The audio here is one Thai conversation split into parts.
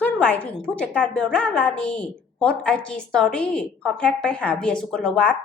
เคลื่อนไหวถึงผู้จัดการเบลล่าลานีโพสไอจีสตอรี่พร้อมแท็กไปหาเวียสุกลวัฒน์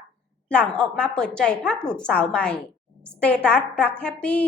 หลังออกมาเปิดใจภาพหลุดสาวใหม่สเตตัสรักแฮปปี้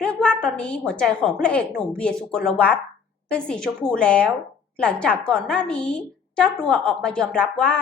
เรียกว่าตอนนี้หัวใจของพระเอกหนุ่มเวียสุกลวัฒน์เป็นสีชมพูแล้ว หลังจากก่อนหน้านี้ เจ้าตัวออกมายอมรับว่า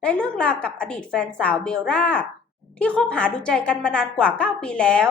ได้เลิกลากับอดีตแฟนสาวเบลล่าที่คบหาดูใจกันมานานกว่า 9 ปีแล้ว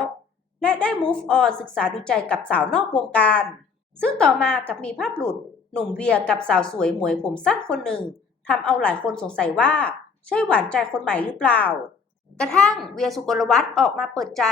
และได้ move on ศึกษาดูใจกับสาวนอกวงการ ซึ่งต่อมากับมีภาพหลุด หนุ่มเวียกับสาวสวยหมวยผมสั้นคนหนึ่งทำเอาหลายคนสงสัยว่า ใช่หวานใจคนใหม่หรือเปล่า กระทั่งเวียสุกลวัฒน์ออกมาเปิดใจ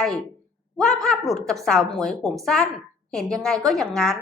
ว่าภาพหลุดกับสาวหมวยผมสั้น เห็นยังไงก็อย่างนั้น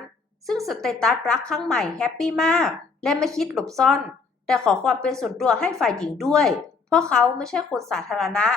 ซึ่งสเตตัสรักครั้งใหม่แฮปปี้มาก และไม่คิดหลบซ่อน แต่ขอความเป็นส่วนตัวให้ฝ่ายหญิงด้วย เพราะเขาไม่ใช่คนสาธารณะ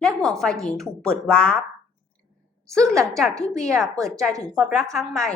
และห่วงฝ่ายหญิงถูกเปิดวาร์ปซึ่งหลังจากที่เวียเปิดใจถึงความรักครั้งใหม่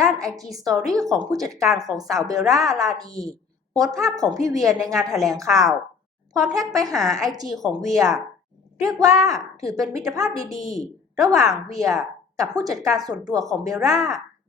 ด้าน IG Story ของผู้จัดการของสาวเบลล่าลานีโพสภาพของพี่เวียในงานแถลงข่าว พร้อมแท็กไปหา IG ของเวีย เรียกว่าถือเป็นมิตรภาพดีๆ ระหว่างเวียกับผู้จัดการส่วนตัวของเบลล่า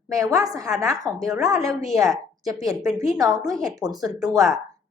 แม้ว่าสถานะของเบลล่าและเวียจะเปลี่ยนเป็นพี่น้องด้วยเหตุผลส่วนตัว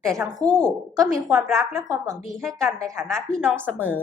แต่ทั้งคู่ก็มีความรักและความหวังดีให้กันในฐานะพี่น้องเสมอ